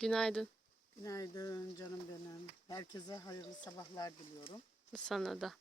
Günaydın Günaydın canım benim. Herkese hayırlı sabahlar diliyorum. sana da.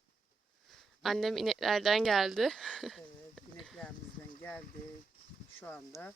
Annem ineklerden geldi. Evet, ineklerimizden geldik. Şu anda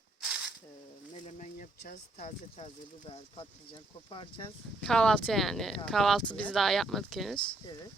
e, melemen yapacağız. Taze taze biber, patlıcan koparacağız. Kahvaltıya yani. Kahvaltıya. Kahvaltı biz daha yapmadık henüz. Evet.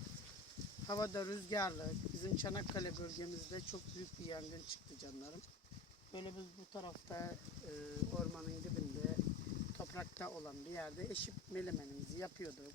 Havada rüzgarlı. Bizim Çanakkale bölgemizde çok büyük bir yangın çıktı canlarım. Böyle biz bu tarafta e, ormanın dibinde toprakta olan bir yerde eşip melemenimizi yapıyorduk.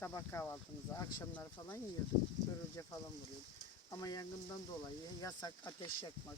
Sabah kahvaltımızı, akşamları falan yiyorduk. Börülce falan vuruyorduk. Ama yangından dolayı yasak ateş yakmak.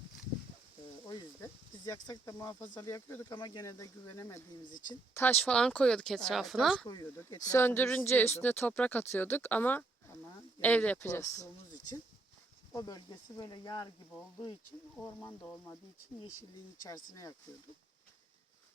E, o yüzden biz yaksak da muhafazalı yakıyorduk ama gene de güvenemediğimiz için Taş falan koyuyorduk e, etrafına. taş koyuyorduk. etrafını Söndürünce ısıtıyorduk. üstüne toprak atıyorduk ama Ama Evde yapacağız. için o bölgesi böyle yar gibi olduğu için orman da olmadığı için yeşilliğin içerisine yakıyorduk.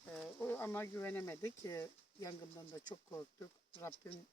Ee, o ama güvenemedik. Ee, yangından da çok korktuk. Rabbim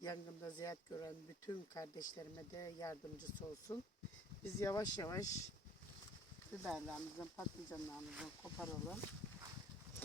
yangında ziyaret gören bütün kardeşlerime de yardımcısı olsun. Biz yavaş yavaş biberlerimizden, patlıcanlarımızdan koparalım.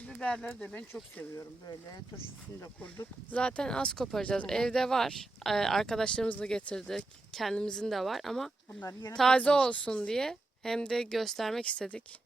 Biberleri de ben çok seviyorum böyle. Turşusunu da kurduk. zaten az koparacağız. Hı. Evde var. Ee, Arkadaşlarımız da getirdik. Kendimizin de var ama taze toplamıştık. olsun diye hem de göstermek istedik.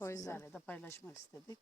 O yüzden. Sizlerle de paylaşmak istedik.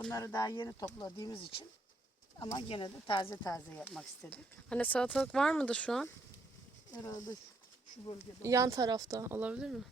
Bunları daha yeni topladığımız için ama gene de taze taze yapmak istedik. Hani salatalık var mıdır şu an? Herhalde şu, şu bölgede. Yan tarafta olabilir mi?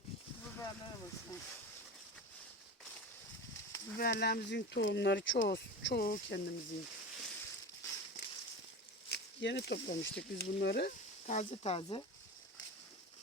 Biberlere bakın. Biberlerimizin tohumları çoğu, çoğu kendimizin. Yeni toplamıştık biz bunları. Taze taze.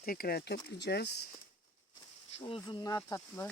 Tekrar toplayacağız. Şu uzunlar tatlı.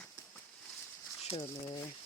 Şöyle.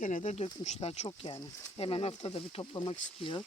Gene de dökmüşler çok yani. Hemen haftada bir toplamak istiyor.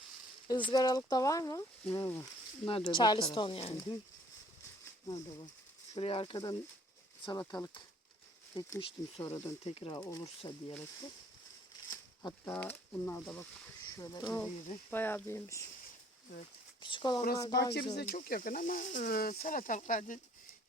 Izgaralık da var mı? Evet. Bunlar da Charleston yani. Hı hı. Bunlar da var. Şuraya arkadan salatalık ekmiştim sonradan tekrar olursa diyerek. de. Hatta bunlar da bak şöyle Oo. iri. Bayağı büyümüş. Evet. Küçük olanlar Burası bahçe güzel. bize çok yakın ama e, salatalıklar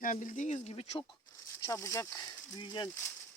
yani bildiğiniz gibi çok çabucak büyüyen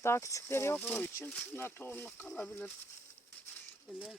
Daha küçükleri yok mu? için şunlar tohumluk kalabilir. Şöyle.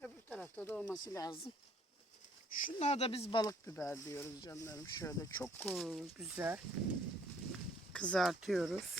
Öbür tarafta da olması lazım. Şunlar da biz balık biber diyoruz canlarım. Şöyle çok e, güzel kızartıyoruz.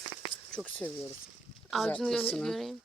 Çok seviyoruz. Avcunu gö- kızartmasını. göreyim.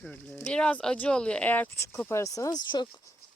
Şöyle. Biraz acı oluyor eğer küçük koparırsanız. Çok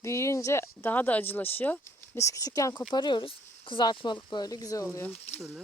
büyüyünce daha da acılaşıyor. Biz küçükken koparıyoruz. Kızartmalık böyle güzel oluyor. Şöyle.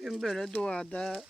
Ben böyle doğada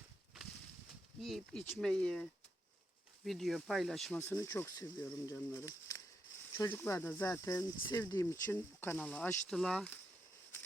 yiyip içmeyi, video paylaşmasını çok seviyorum canlarım. Çocuklar da zaten sevdiğim için bu kanalı açtılar.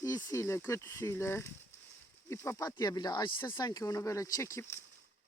İyisiyle kötüsüyle bir papatya bile açsa sanki onu böyle çekip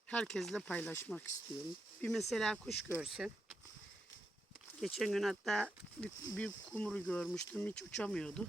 herkesle paylaşmak istiyorum. Bir mesela kuş görsem Geçen gün hatta bir, bir kumru görmüştüm. Hiç uçamıyordu.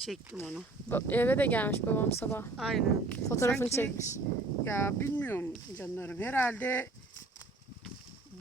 Çektim onu. Ba- Eve de gelmiş babam sabah. Aynen. Fotoğrafını Sanki- çekmiş. Ya bilmiyorum canlarım. Herhalde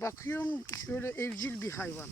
bakıyorum şöyle evcil bir hayvan.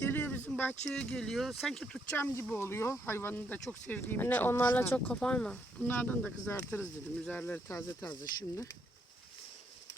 Geliyor bizim bahçeye geliyor. Sanki tutacağım gibi oluyor. Hayvanı da çok sevdiğim Anne için. onlarla kuşlar. çok koparma. Bunlardan da kızartırız dedim. Üzerleri taze taze şimdi.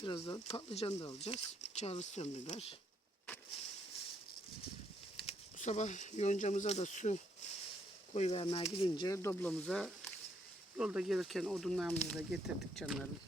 Birazdan patlıcan da alacağız. Charleston biber. Bu sabah yoncamıza da su koyuvermeye gidince doblamıza yolda gelirken odunlarımızı da getirdik canlarım.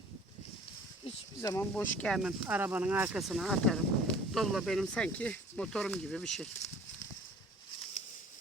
Hiçbir zaman boş gelmem. Arabanın arkasına atarım. Dobla benim sanki motorum gibi bir şey.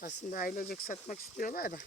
Aslında ailecek satmak istiyorlar da.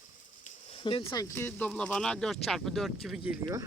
Ben sanki dobla bana 4x4 gibi geliyor.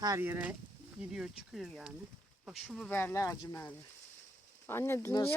Her yere gidiyor çıkıyor yani. Bak şu biberler acı merve. Anne dün Bunları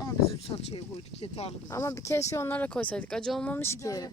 Ama bizim salçaya koyduk yeterli bize. Ama bir keşke onlara koysaydık. Acı olmamış ki. koyalım.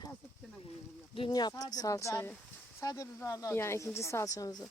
Dün yaptık Sade salçayı. biberli- Sade biberli acı Yani ikinci salçamızı.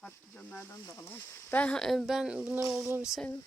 Patlıcanlardan da alalım. Ben ben bunlar olduğunu bilseydim.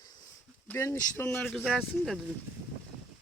Ben işte onları güzelsin de dedim.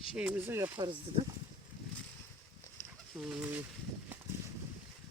Şeyimizi yaparız dedim. Hmm.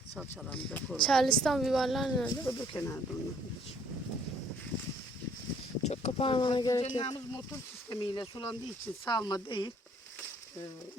Salçalarını da koyduk. Charleston biberler nerede? Öbür kenarda onlar. Koparmana gerek yok. Patlıcanlarımız motor sistemiyle sulandığı için salma değil.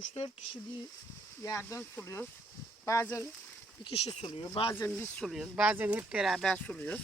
3-4 kişi bir yerden suluyoruz. Bazen bir kişi suluyor, bazen biz suluyoruz, bazen hep beraber suluyoruz.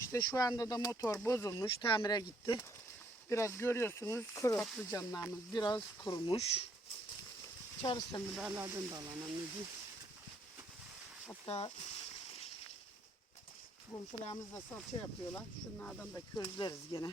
İşte şu anda da motor bozulmuş, tamire gitti. Biraz görüyorsunuz Kuru. patlıcanlarımız biraz kurumuş. Çalışsam biberlerden de alan anneciğim. Hatta komşularımız da salça yapıyorlar. Şunlardan da közleriz gene.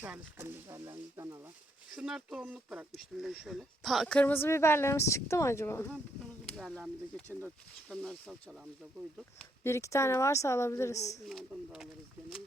Charleston biberlerimizden alalım. Şunlar tohumluk bırakmıştım ben şöyle. Pa- kırmızı biberlerimiz çıktı mı acaba? Aha, kırmızı biberlerimizi geçen de çıkanları salçalarımıza koyduk. Bir iki tane varsa alabiliriz. Bunlardan da alırız gene.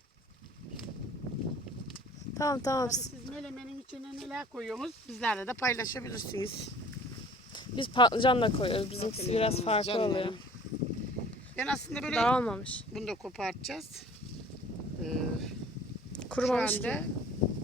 Tamam tamam. Hadi siz melemenin içine neler koyuyorsunuz? Bizlerle de paylaşabilirsiniz. Biz patlıcan da koyuyoruz. Bizimkisi biraz farklı oluyor. Ben aslında böyle Daha olmamış. bunu da kopartacağız. Ee, Kurumamış Şu anda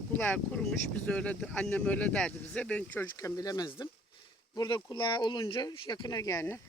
kulağı kurumuş. Biz öyle annem öyle derdi bize. Ben çocukken bilemezdim. Burada kulağı olunca yakına geldi.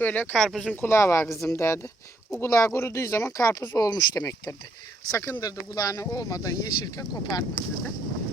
Böyle karpuzun kulağı var kızım derdi. O kulağı kuruduğu zaman karpuz olmuş demektirdi. Sakındırdı kulağını olmadan yeşilken koparma dedi.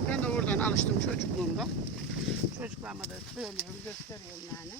Ben de oradan alıştım çocukluğumda. Çocuklarıma da söylüyorum, gösteriyorum yani.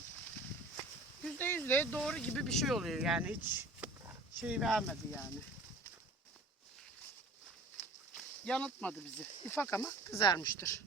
Yüzde yüzde doğru gibi bir şey oluyor yani hiç şey vermedi yani. Yanıltmadı bizi. Ufak ama kızarmıştır.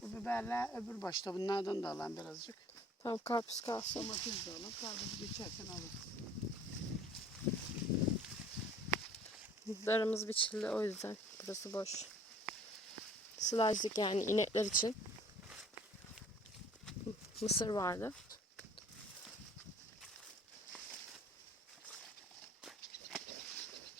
Bu biberler öbür başta bunlardan da alan birazcık. Tamam karpuz kalsın. Domates de alalım. Karpuz geçerken alırız. Darımız biçildi o yüzden burası boş. Sılajlık yani inekler için. Mısır vardı.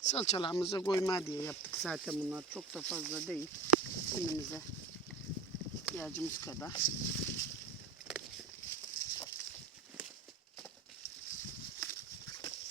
Salçalarımıza koyma diye yaptık zaten bunlar. Çok da fazla değil. Kendimize ihtiyacımız kadar.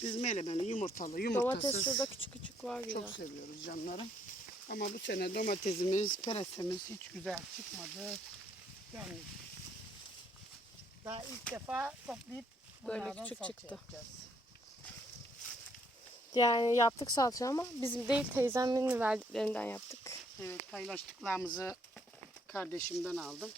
Biz melemeni yumurtalı, yumurtasız. Domates şurada küçük küçük var güzel. Çok seviyoruz canlarım. Ama bu sene domatesimiz, peresemiz hiç güzel çıkmadı. Yani daha ilk defa toplayıp Böyle küçük çıktı. yapacağız. Yani yaptık salça ama bizim değil teyzemin verdiklerinden yaptık. Evet paylaştıklarımızı kardeşimden aldım.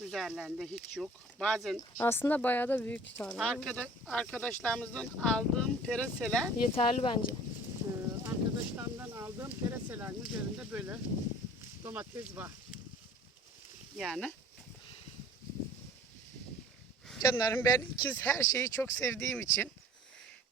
Üzerlerinde hiç yok. Bazen Aslında bayağı da büyük tane. arkada, arkadaşlarımızdan aldığım pereseler Yeterli bence. Ee, arkadaşlarımdan aldığım pereselerin üzerinde böyle domates var. Yani. Canlarım ben ikiz her şeyi çok sevdiğim için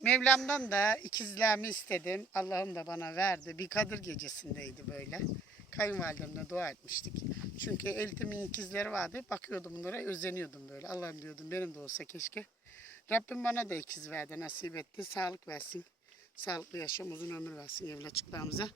Mevlam'dan da ikizlerimi istedim. Allah'ım da bana verdi. Bir Kadir gecesindeydi böyle. Kayınvalidemle dua etmiştik. Çünkü eltimin ikizleri vardı. Bakıyordum bunlara özeniyordum böyle. Allah'ım diyordum benim de olsa keşke. Rabbim bana da ikiz verdi, nasip etti. Sağlık versin. Sağlıklı yaşam, uzun ömür versin evlatçıklarımıza.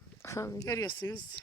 Görüyorsunuz.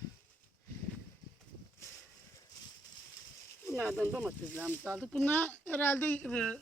Bunlardan domateslerimizi aldık. Bunlar herhalde e,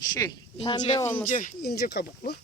şey ince Pembe ince ince kabuklu.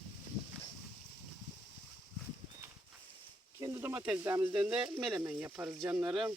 Kendi domateslerimizden de melemen yaparız canlarım.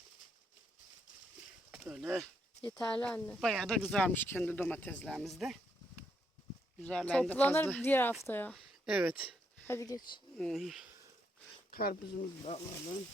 Böyle Yeterli anne. bayağı da kızarmış kendi domateslerimizde. Güzellendi Toplanır fazla. bir haftaya. Evet. Hadi geç. Hmm. Karpuzumuzu da alalım.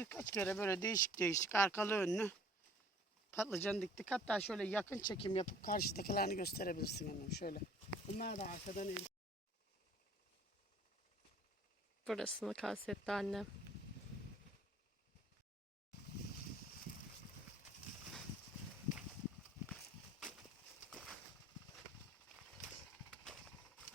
Birkaç kere böyle değişik değişik arkalı önlü patlıcan diktik. Hatta şöyle yakın çekim yapıp karşıdakilerini gösterebilirsin hanım şöyle. Bunlar da arkadan el- Burasını kastetti annem.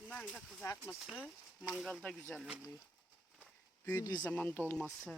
Bunların da kızartması mangalda güzel oluyor. Büyüdüğü zaman dolması.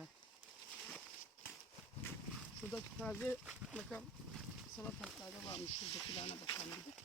Şuradaki taze bakalım salatalıklarda varmış. Şuradakilerine bakalım bir de.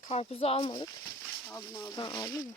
Karpuzu almadık. Aldım aldım. Ha aldın mı?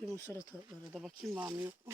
Limon salatalıklara da bakayım var mı yok mu?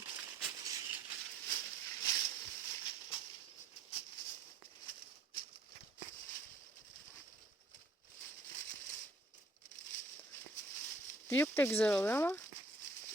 Büyük de güzel oluyor ama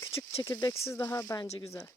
küçük çekirdeksiz daha bence güzel.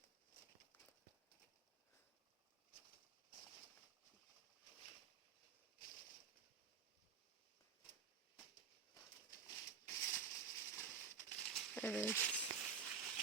Evet.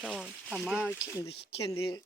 Tamam. Ama kendi kendi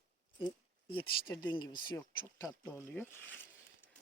yetiştirdiğin gibisi yok. Çok tatlı oluyor.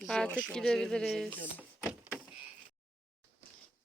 Biz Artık gidebiliriz.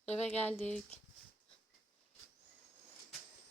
Eve geldik.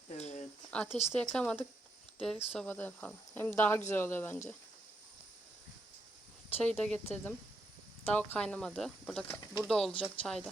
Evet. Ateşte yakamadık. Dedik sobada yapalım. Hem daha güzel oluyor bence. Çayı da getirdim. Daha kaynamadı. Burada burada olacak çayda.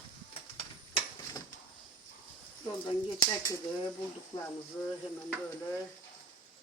Yoldan geçerken de bulduklarımızı hemen böyle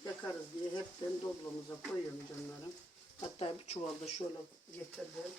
yakarız diye hepten dolabımıza koyuyorum canlarım. Hatta bir çuvalda şöyle getirdim.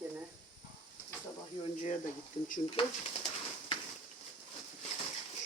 Gene sabah yoncaya da gittim çünkü.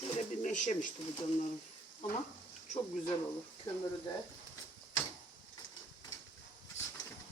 Şöyle bir meşemişti bu canlarım. Ama çok güzel olur. Kömürü de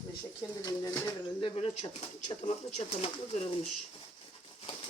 meşe kendiliğinden devrilinde böyle çat, çatamaklı çatamaklı kırılmış.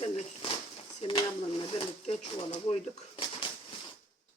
Ben de Semih ablamla birlikte çuvala koyduk.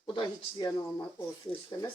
O da hiç ziyan olma, olsun istemez.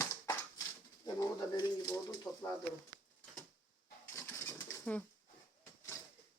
Ama o da benim gibi odun toplar durur.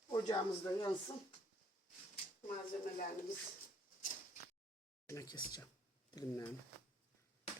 Ocağımızda yansın. Malzemelerimiz. Ne keseceğim? Dilimlerini.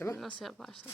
Değil mi? Nasıl yaparsın?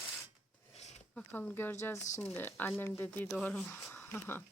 Bakalım göreceğiz şimdi. Annem dediği doğru mu?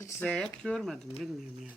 Hiç zayiat görmedim bilmiyorum yani.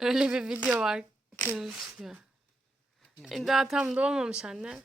Öyle bir video var. Kırmızı çıkıyor. E, Daha tam da olmamış anne.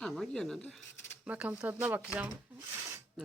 Ama gene de Bakalım tadına bakacağım. Ee,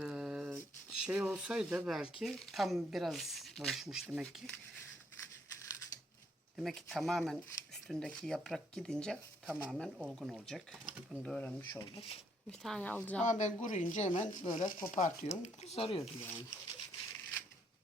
şey olsaydı belki tam biraz boşmuş demek ki. Demek ki tamamen üstündeki yaprak gidince tamamen olgun olacak. Bunu da öğrenmiş olduk. Bir tane alacağım. Ama ben kuruyunca hemen böyle kopartıyorum. Kızarıyordu yani.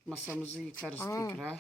Masamızı yıkarız tekrar.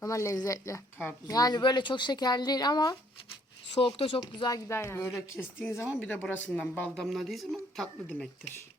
Ama lezzetli. Karpuzumuzu Yani böyle çok şekerli değil ama soğukta çok güzel gider yani. böyle kestiğin zaman bir de burasından bal damladığı zaman tatlı demektir.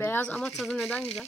Beyaz ama tadı neden güzel?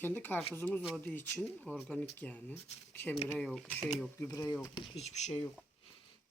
Kendi karpuzumuz olduğu için organik yani. Kemire yok, şey yok, gübre yok, hiçbir şey yok.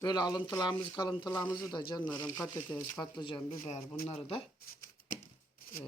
Böyle alıntılarımız, kalıntılarımızı da canlarım, patates, patlıcan, biber bunları da e,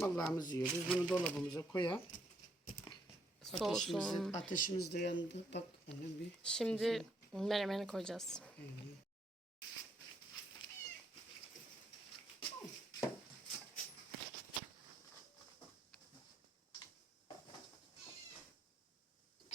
mallarımız yiyor. Biz bunu dolabımıza koyalım. Ateşimiz, Soğusun. ateşimiz de yandı. Bak annem bir Şimdi menemeni koyacağız.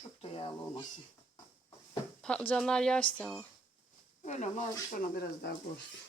çok da yağlı olmasın. Patlıcanlar yaştı ama. Öyle ama sonra biraz daha koysun.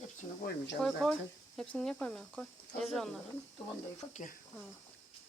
Hepsini koymayacağım Koy zaten. koy. Hepsini niye koymuyorsun? Koy. Hazır bunların. Duman da ufak ya.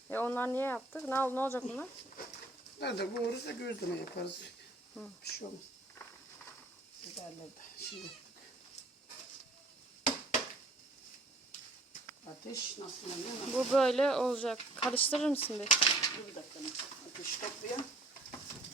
E onlar niye yaptık? Ne, ne olacak bunlar? Nerede boğuruz da gözleme yaparız. Bir şey olmaz. Biberler de şimdi. Ateş nasıl yanıyor? Bu böyle olacak. Karıştırır mısın bir? Dur bir dakika. Ateş toplayayım.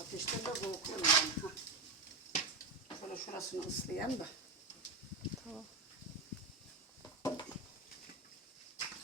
Ateşten de boğuklayayım ben. Şöyle şurasını ıslayayım da. Tamam.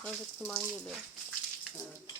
Azıcık duman geliyor. Evet.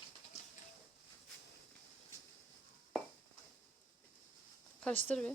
Karıştır bir.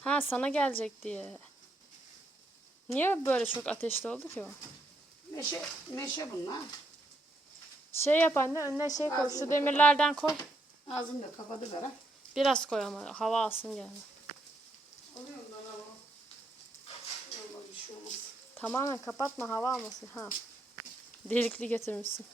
Ha sana gelecek diye. Niye böyle çok ateşli oldu ki o? Meşe, meşe bunlar. Şey yap anne önüne şey koy. Ağzını Şu demirlerden koy. Ağzını da kapadı ver ha. Biraz koy ama hava alsın yani. Alıyorum ben ama. Olmaz bir şey olmaz. Tamamen kapatma hava almasın. Ha. Delikli getirmişsin.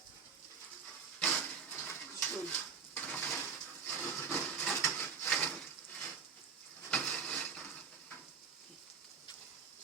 Şöyle.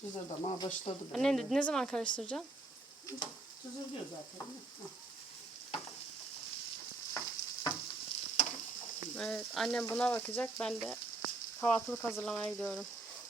Sızırdama başladı. Anne ne, ne zaman karıştıracaksın? Sızırdıyor zaten. Evet annem buna bakacak. Ben de kahvaltılık hazırlamaya gidiyorum.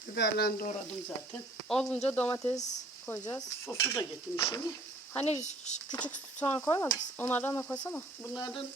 Biberlerini doğradım zaten. Olunca domates koyacağız. Sosu da getirmişim. Hani küçük soğan koymadın. Onlardan da koysana. Bunlardan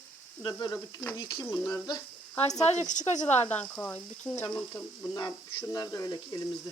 da böyle bütün yıkayayım bunları da. Hayır sadece küçük acılardan koy. Bütün Tamam tamam. Bunlar, şunlar da öyle ki elimizde.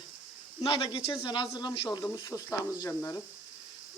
Bunlar da geçen sene hazırlamış olduğumuz soslarımız canlarım.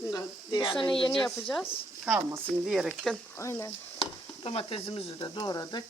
Da bu sene yeni yapacağız. Kalmasın diyerekten Aynen. domatesimizi de doğradık.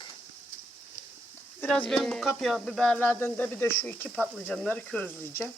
Biraz ben Ee, bu kapya biberlerden de bir de şu iki patlıcanları közleyeceğim.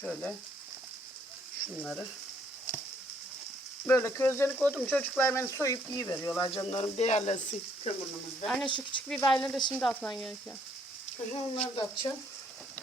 Şöyle. Şunları. Böyle közleri koydum. Çocuklar hemen soyup yiyiveriyorlar canlarım. Değerlensin kömürümüzde. Anne şu küçük biberleri de şimdi atman gerekiyor. Onları da atacağım.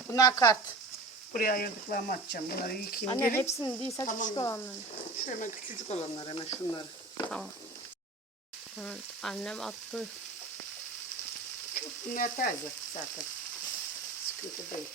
Bunlar kart. Buraya ayırdıklarımı atacağım. Bunları yıkayayım. Anne gelin. hepsini değil, sadece Tamam. küçük olanları. Şu hemen küçücük olanlar hemen şunları. Tamam. Evet, annem attı. Çok bunlar taze zaten. Sıkıntı değil.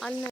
Anne.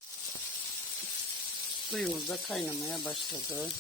Suyumuz da kaynamaya başladı.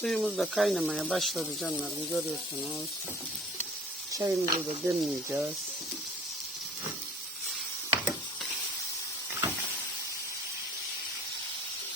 Suyumuz da kaynamaya başladı canlarım görüyorsunuz. Çayımızı da demleyeceğiz.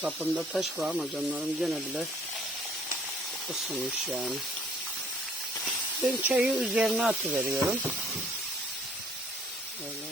Sapında taş var ama canlarım gene bile ısınmış yani. Ben çayı üzerine atıveriyorum. Böyle.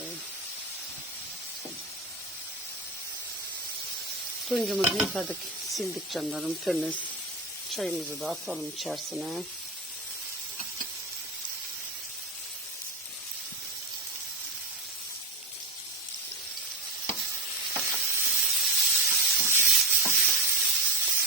Tuncumuzu yıkadık, sildik canlarım temiz. Çayımızı da atalım içerisine.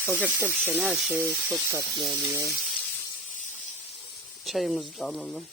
Ocakta pişen her şey çok tatlı oluyor. Çayımızı da alalım.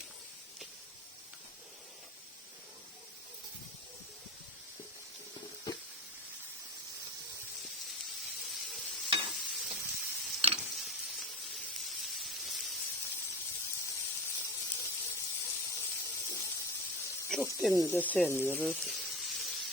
Çok demli de sevmiyoruz.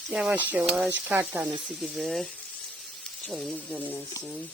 Yavaş yavaş kar tanesi gibi çayımız demlensin.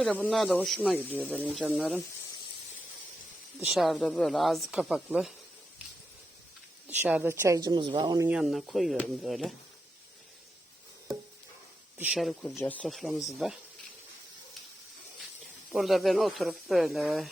Böyle bunlar da hoşuma gidiyor benim canlarım. Dışarıda böyle ağzı kapaklı. Dışarıda çaycımız var. Onun yanına koyuyorum böyle. Dışarı kuracağız soframızı da. Burada ben oturup böyle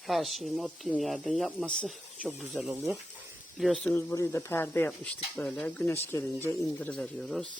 her şeyimi oturduğum yerden yapması çok güzel oluyor. Biliyorsunuz burayı da perde yapmıştık böyle. Güneş gelince indiriveriyoruz.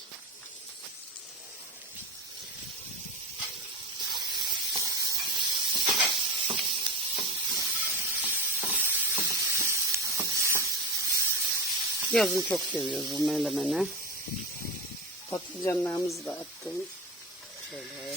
Yazın çok seviyoruz bu melemeni. Patlıcanlarımızı da attım. Şöyle.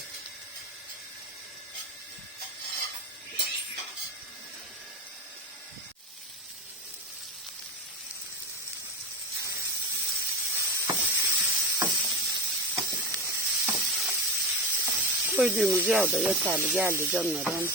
Koyduğumuz yağ da yeterli geldi canlarım.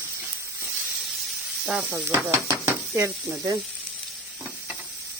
Daha fazla da eritmeden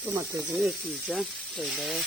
domatesini ekleyeceğim. Böyle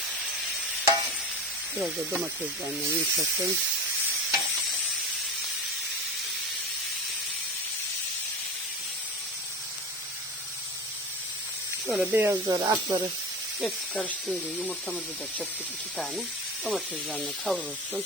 biraz da domateslerini yumuşasın. Şöyle beyazları, akları hepsi karıştırınca yumurtamızı da çektik iki tane. Domateslerini kavurursun.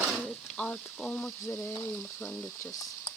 Evet, artık olmak üzere yumurtalarını dökeceğiz.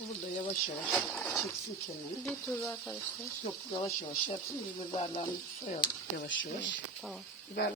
Burada yavaş yavaş çeksin kendini. Bir tur daha karıştır. Yok yavaş yavaş yapsın. Biz biberlerimizi soyalım yavaş yavaş. Tamam. Biber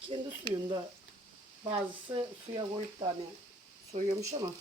kendi suyunda bazısı suya koyup da hani soyuyormuş ama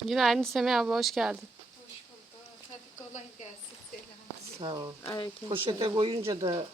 Günaydın Semih abla hoş geldin. Hoş bulduk. Hadi kolay gelsin. Selam. sağ ol. Aleyküm. Poşete koyunca da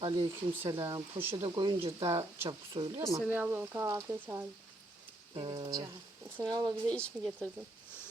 aleyküm selam. Poşete koyunca daha çabuk soyuluyor ama Semih abla kahvaltıya çağırdı. Evet canım. Semih abla bize iş mi getirdin?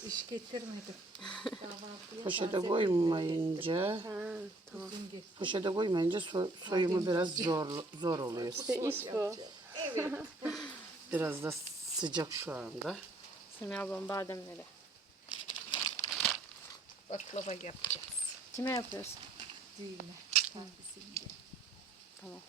İş getirmedim. Kahvaltıya poşete koymayınca Ha, tamam. poşete koymayınca so- soyumu biraz zor zor oluyor. İşte iş bu. Evet. Biraz da sıcak şu anda. Semih ablanın bademleri. Baklava yapacağız. Kime yapıyorsun? Düğüne. Kendisinde. Tamam.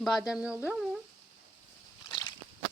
Bademli oluyor mu?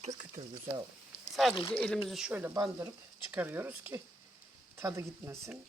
Türkü tür güzel. Sadece elimizi şöyle bandırıp çıkarıyoruz ki tadı gitmesin.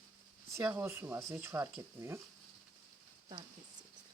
Siyah olsun varsın hiç fark etmiyor.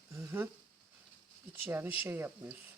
Hı hı. Hiç yani şey yapmıyoruz.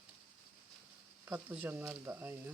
Patlıcanlar da aynı.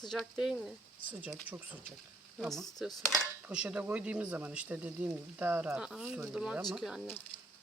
Sıcak değil mi? Sıcak, çok sıcak. Nasıl Ama istiyorsun? poşete koyduğumuz zaman işte dediğim gibi daha rahat Aa, soyuluyor duman ama. çıkıyor anne.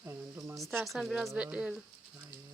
Aynen duman İstersen biraz çıkıyor. bekleyelim. Hayır.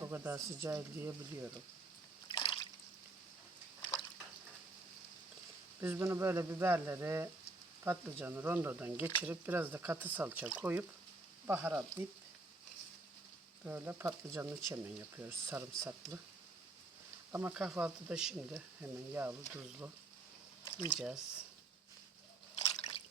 O kadar sıcağı diyebiliyorum. Biz bunu böyle biberleri patlıcanı rondodan geçirip biraz da katı salça koyup baharatlayıp böyle patlıcanlı çemen yapıyoruz sarımsaklı. Ama kahvaltıda şimdi hemen yağlı tuzlu yiyeceğiz.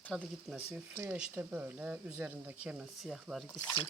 Tadı gitmesin. Suya işte böyle üzerindeki hemen siyahlar gitsin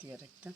diyerekten.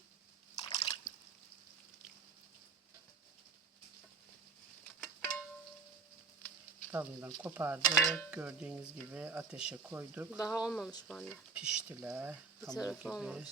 Dalından kopardık. Gördüğünüz gibi ateşe koyduk. Daha olmamış bu anne. Piştiler. Bir Hamur tarafı gibi. olmamış.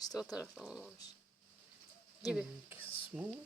İşte o tarafı olmamış. Gibi. Bir kısmı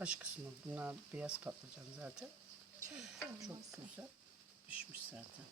baş kısmı. Bunlar beyaz patlıcan zaten. Çok güzel. Pişmiş zaten.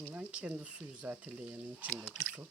Bundan kendi suyu zaten leğenin içindeki su.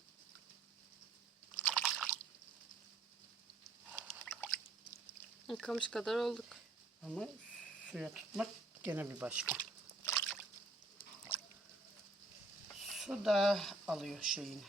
Yıkamış kadar olduk. Ama suya tutmak gene bir başka. Su da alıyor şeyini.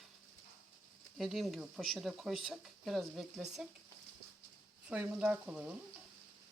Dediğim gibi poşete koysak, biraz beklesek soyumu daha kolay olur.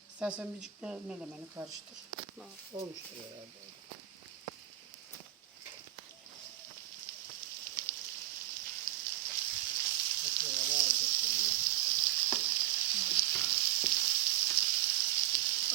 İstersen de melemeni karıştır. Olmuştur herhalde.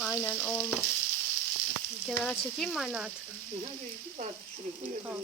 Aynen olmuş. Kenara çekeyim mi anne artık?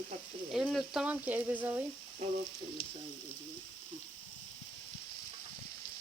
Kaptırıver. Elimle tutamam ki el bezi alayım.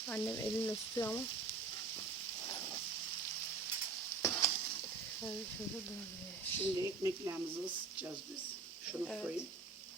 Annem elinle tutuyor ama. Şöyle şöyle böyle. Şimdi ekmeklerimizi ısıtacağız biz. Şunu koyayım.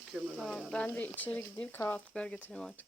Kömür Tamam, ben de içeri gideyim kahvaltılar getireyim artık.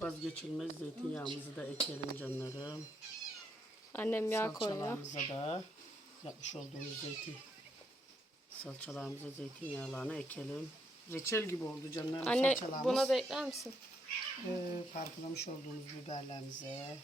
Vazgeçilmez zeytinyağımızı da ekelim canlarım. Annem yağ koyuyor. Salçalarımıza da yapmış olduğumuz zeytin salçalarımıza zeytinyağlarını ekelim. Reçel gibi oldu canlarım Anne salçalarımız. buna da ekler misin? Ee, parçalamış olduğumuz biberlerimize.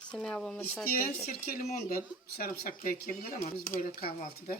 Semih ablama İsteyen koyacak. sirke limon da sarımsak da ekebilir ama biz böyle kahvaltıda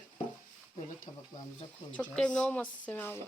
böyle tabaklarımıza koyacağız. Çok demli olmasın Semih abla.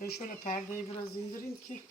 Ben şöyle perdeyi biraz indireyim ki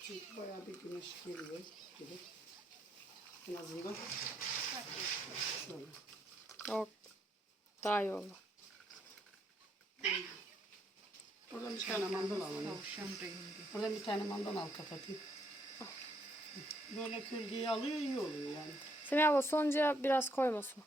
çünkü bayağı bir güneş geliyor gibi. En azından şöyle. O daha iyi oldu. Buradan bir tane mandal al. anne. Buradan bir tane mandal al kapatayım. Böyle gölgeyi alıyor iyi oluyor yani. Semih abla sonuncuya biraz koyma su.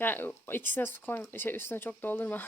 Yani o ikisine su koyma. Şey, üstüne çok doldurma.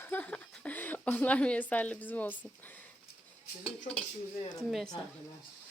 Onlar mı yeterli bizim olsun. Bizim çok işimize Esen? perdeler.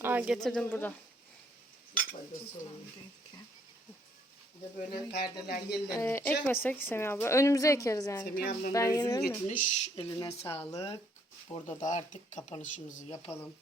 Aa getirdim burada. Bir de böyle perdeler Ee, ekmesek Semih abla. Önümüze ekeriz yani. Semih ablam da ben üzüm yenirim de. getirmiş. Eline sağlık. Burada da artık kapanışımızı yapalım.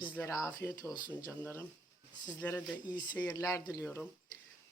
Bizlere afiyet olsun canlarım. Sizlere de iyi seyirler diliyorum.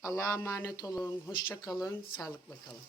Allah'a emanet olun. Hoşça kalın. Sağlıkla kalın.